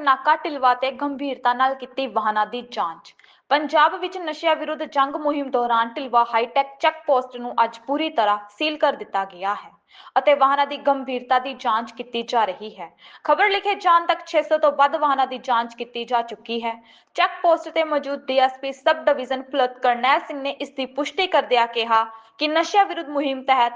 ਨਾਕਾ ਟਿਲਵਾ ਤੇ ਗੰਭੀਰਤਾ ਨਾਲ ਕੀਤੀ ਵਾਹਨਾਂ ਦੀ ਜਾਂਚ। ਪੰਜਾਬ ਵਿੱਚ ਨਸ਼ਿਆਂ ਵਿਰੁੱਧ ਜੰਗ ਮੁਹਿੰਮ ਦੌਰਾਨ ਟਿਲਵਾ ਹਾਈਟੈਕ ਚੈੱਕ ਪੋਸਟ ਨੂੰ ਅੱਜ ਪੂਰੀ ਤਰ੍ਹਾਂ ਸੀਲ ਕਰ ਦਿੱਤਾ ਗਿਆ ਹੈ ਅਤੇ ਵਾਹਨਾਂ ਦੀ ਗੰਭੀਰਤਾ ਦੀ ਜਾਂਚ ਕੀਤੀ ਜਾ ਰਹੀ ਹੈ। ਖਬਰ ਲਿਖੇ ਜਾਣ ਤੱਕ 600 ਤੋਂ ਵੱਧ ਵਾਹਨਾਂ ਦੀ ਜਾਂਚ ਕੀਤੀ ਜਾ ਚੁੱਕੀ ਹੈ। ਚੈੱਕ ਪੋਸਟ ਤੇ ਮੌਜੂਦ ਡੀਐਸਪੀ ਸਬ ਡਿਵੀਜ਼ਨ ਪੁਲਤ ਕਰਨੈਲ ਸਿੰਘ ਨੇ ਇਸ ਦੀ ਪੁਸ਼ਟੀ ਕਰਦਿਆਂ ਕਿਹਾ ਕਿ ਨਸ਼ਿਆਂ ਵਿਰੁੱਧ ਮੁਹਿੰਮ ਤਹਿਤ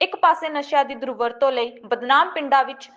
ਇੱਕ ਪਾਸੇ ਨਸ਼ਿਆਂ ਦੀ ਦੁਰਵਰਤੋਂ ਲਈ ਬਦਨਾਮ ਪਿੰਡਾਂ ਵਿੱਚ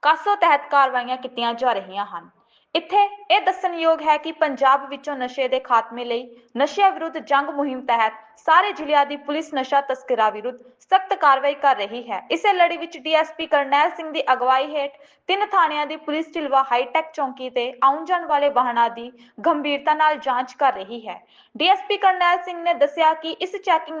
ਕਾਸੋ ਤਹਿਤ ਕਾਰਵਾਈਆਂ ਕੀਤੀਆਂ ਜਾ ਰਹੀਆਂ ਹਨ। ਇੱਥੇ ਇਹ ਦੱਸਣਯੋਗ ਹੈ ਕਿ ਪੰਜਾਬ ਵਿੱਚੋਂ ਨਸ਼ੇ ਦੇ ਖਾਤਮੇ ਲਈ ਨਸ਼ਿਆਂ ਵਿਰੁੱਧ ਜੰਗ ਮੁਹਿੰਮ ਤਹਿਤ ਸਾਰੇ ਜ਼ਿਲ੍ਹਿਆਂ ਦੀ ਪੁਲਿਸ ਨਸ਼ਾ ਤਸਕਰਾਂ ਵਿਰੁੱਧ ਸਖਤ ਕਾਰਵਾਈ ਕਰ ਰਹੀ ਹੈ। ਇਸੇ ਲੜੀ ਵਿੱਚ ਡੀਐਸਪੀ ਕਰਨੈਲ ਸਿੰਘ ਦੀ ਅਗਵਾਈ ਹੇਠ ਤਿੰਨ ਥਾਣਿਆਂ ਦੀ ਪੁਲਿਸ ਢਿਲਵਾ ਹਾਈਟੈਕ ਚੌਂਕੀ ਤੇ ਆਉਣ ਜਾਣ ਵਾਲੇ ਵਾਹਨਾਂ ਦੀ ਗੰਭੀਰਤਾ ਨਾਲ ਜਾਂਚ ਕਰ ਰਹੀ ਹੈ। ਡੀਐਸਪੀ ਕਰਨੈਲ ਸਿੰਘ ਨੇ ਦੱਸਿਆ ਕਿ ਇਸ ਚੈਕਿੰਗ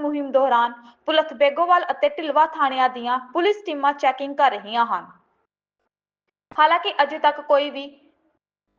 ਮੁਹਿੰਮ ਦੌਰਾਨ ਪੁਲਤ ਬੇਗੋਵਾਲ ਅਤੇ ਢਿਲਵਾ ਥਾਣਿਆਂ ਦੀਆਂ ਪੁਲਿਸ ਟੀਮਾਂ ਚੈਕਿੰਗ ਕਰ ਰਹੀਆਂ ਹਨ। ਹਾਲਾਂਕਿ ਅਜੇ ਤੱਕ ਕੋਈ ਵੀ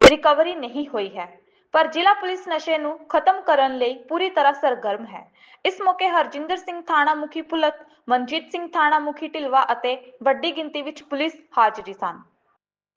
ਰਿਕਵਰੀ ਨਹੀਂ ਹੋਈ ਹੈ। ਪਰ ਜ਼ਿਲ੍ਹਾ ਪੁਲਿਸ ਨਸ਼ੇ ਨੂੰ ਖਤਮ ਕਰਨ ਲਈ ਪੂਰੀ ਤਰ੍ਹਾਂ ਸਰਗਰਮ ਹੈ। ਇਸ ਮੌਕੇ ਹਰਜਿੰਦਰ ਸਿੰਘ ਥਾਣਾ ਮੁਖੀ ਪੁਲਤ ਮਨਜੀਤ ਸਿੰਘ ਥਾਣਾ ਮੁਖੀ ਢਿਲਵਾ ਅਤੇ ਵੱਡੀ ਗਿਣਤੀ ਵਿੱਚ ਪੁਲਿਸ ਹਾਜ਼ਰੀ ਸਨ।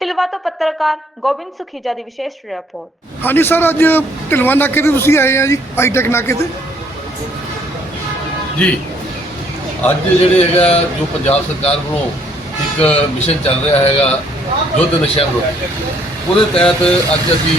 ਢਿਲਵਾ ਤੋਂ ਪੱਤਰਕਾਰ ਗੋਬਿੰਦ ਸੁਖੀਜਾ ਦੀ ਵਿਸ਼ੇਸ਼ ਰਿਪੋਰਟ। ਹਾਂਜੀ ਸਰ ਅੱਜ ਢਿਲਵਾਂ ਨਾਕੇ ਤੇ ਤੁਸੀਂ ਆਏ ਆ ਜੀ ਹਾਈਟੈਕ ਨਾਕੇ ਤੇ? ਜੀ ਅੱਜ ਜਿਹੜੇ ਹੈਗਾ ਜੋ ਪੰਜਾਬ ਸਰਕਾਰ ਵੱਲੋਂ ਇੱਕ ਮਿਸ਼ਨ ਚੱਲ ਰਿਹਾ ਹੈਗਾ ਯੁੱਧ ਨਸ਼ਿਆਂ ਵਿਰੁੱਧ। ਉਹਦੇ ਤਹਿਤ ਅੱਜ ਅਸੀਂ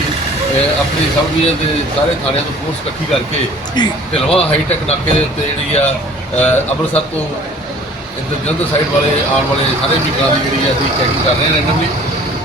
ਆਪਣੀ ਸਬ ਡਿਵੀਜ਼ਨ ਦੇ ਸਾਰੇ ਥਾਣਿਆਂ ਤੋਂ ਫੋਰਸ ਇਕੱਠੀ ਕਰਕੇ ਜੀ ਢਿਲਵਾ ਹਾਈਟੈਕ ਨਾਕੇ ਦੇ ਉੱਤੇ ਜਿਹੜੀ ਆ ਅੰਮ੍ਰਿਤਸਰ ਤੋਂ ਇੱਧਰ ਜਲੰਧਰ ਸਾਈਡ ਵਾਲੇ ਆਉਣ ਵਾਲੇ ਸਾਰੇ ਵਹੀਕਲਾਂ ਦੀ ਜਿਹੜੀ ਆ ਅਸੀਂ ਚੈਕਿੰਗ ਕਰ ਰਹੇ ਹਾਂ ਰੈਂਡਮਲੀ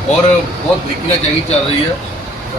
ਔਰ ਬਹੁਤ ਤਰੀਕੇ ਨਾਲ ਚੈਕਿੰਗ ਚੱਲ ਰਹੀ ਹੈ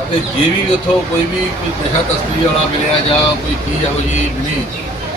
ਤੇ ਜੇ ਵੀ ਉੱਥੋਂ ਕੋਈ ਵੀ ਕੋਈ ਨਸ਼ਾ ਤਸਕਰੀ ਵਾਲਾ ਮਿਲਿਆ ਜਾਂ ਕੋਈ ਚੀਜ਼ ਇਹੋ ਜਿਹੀ ਮਿਲੀ,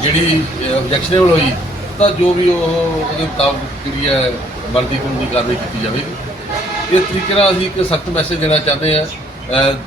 ਜਿਹੜੀ ਆਬਜੈਕਸ਼ਨੇਬਲ ਹੋਈ, ਤਾਂ ਜੋ ਵੀ ਉਹ ਉਹਦੇ ਮੁਤਾਬਕ ਜਿਹੜੀ ਹੈ ਬਣਦੀ ਕਾਨੂੰਨੀ ਕਾਰਵਾਈ ਕੀਤੀ ਜਾਵੇਗੀ ਇਸ ਤਰੀਕੇ ਨਾਲ ਅਸੀਂ ਇੱਕ ਸਖਤ ਮੈਸੇਜ ਦੇਣਾ ਚਾਹੁੰਦੇ ਹਾਂ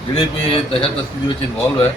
ਜਿਹੜੇ ਵੀ ਨਸ਼ਾ ਤਸਕਰੀ ਦੇ ਵਿੱਚ ਇਨਵੋਲਵ ਹੈ,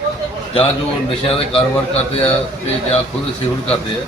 ਜਾਂ ਜੋ ਨਸ਼ਿਆਂ ਦੇ ਕਾਰੋਬਾਰ ਕਰਦੇ ਆ ਤੇ ਜਾਂ ਖੁਦ ਸੇਵਨ ਕਰਦੇ ਆ,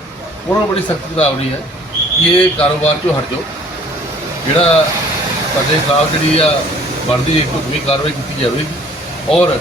ਉਹਨਾਂ ਨੂੰ ਬੜੀ ਸਖਤ ਚੇਤਾਵਨੀ ਹੈ ਕਿ ਇਹ ਕਾਰੋਬਾਰ ਚੋਂ ਹਟ ਜਾਓ। ਜਿਹੜਾ ਸਾਡੇ ਖਿਲਾਫ ਜਿਹੜੀ ਆ ਬਣਦੀ ਇੱਕ ਹੁਕਮੀ ਕਾਰਵਾਈ ਕੀਤੀ ਜਾਵੇਗੀ ਔਰ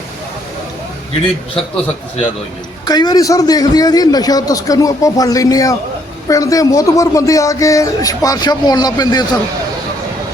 ਜਿਹੜੀ ਸਖਤ ਤੋਂ ਸਖਤ ਸਜ਼ਾ ਦਵਾਈ ਜਾਵੇਗੀ। ਕਈ ਵਾਰੀ ਸਰ ਦੇਖਦੇ ਆ ਜੀ, ਨਸ਼ਾ ਤਸਕਰ ਨੂੰ ਆਪਾਂ ਫੜ ਲੈਨੇ ਆ ਪਿੰਡ ਦੇ ਮੋਤਬਰ ਬੰਦੇ ਆ ਕੇ ਸਿਫਾਰਸ਼ਾਂ ਪਾਉਣ ਲੱਗ ਪੈਂਦੇ ਆ ਸਰ।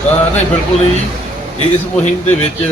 ਅਹ ਨਹੀਂ ਬਿਲਕੁਲ ਨਹੀਂ ਜੀ। ਇਸ ਮੁਹਿੰਮ ਦੇ ਵਿੱਚ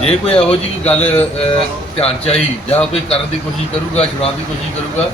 ਜੇ ਕੋਈ ਇਹੋ ਜਿਹੀ ਗੱਲ ਅਹ, ਧਿਆਨ ਚ ਆਈ ਜਾਂ ਕੋਈ ਕਰਨ ਦੀ ਕੋਸ਼ਿਸ਼ ਕਰੂਗਾ ਛੁਡਾਉਣ ਦੀ ਕੋਸ਼ਿਸ਼ ਕਰੂਗਾ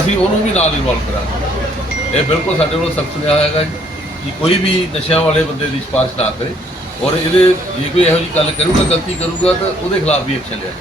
ਅਸੀਂ ਉਹਨੂੰ ਵੀ ਨਾਲ ਇਨਵੋਲਵ ਕਰਾਂਗੇ। ਇਹ ਬਿਲਕੁਲ ਸਾਡੇ ਵੱਲੋਂ ਸਖਤ ਸੁਨੇਹਾ ਹੈਗਾ ਜੀ ਕਿ ਕੋਈ ਵੀ ਨਸ਼ਿਆਂ ਵਾਲੇ ਬੰਦੇ ਦੀ ਸਿਫਾਰਿਸ਼ ਨਾ ਕਰੇ। ਔਰ ਇਹਦੇ ਜੇ ਕੋਈ ਇਹੋ ਜਿਹੀ ਗੱਲ ਕਰੂਗਾ ਗਲਤੀ ਕਰੂਗਾ ਤਾਂ ਉਹਦੇ ਖਿਲਾਫ ਵੀ ਐਕਸ਼ਨ ਲਿਆ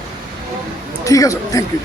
ਠੀਕ ਹੈ ਸਰ ਥੈਂਕ ਯੂ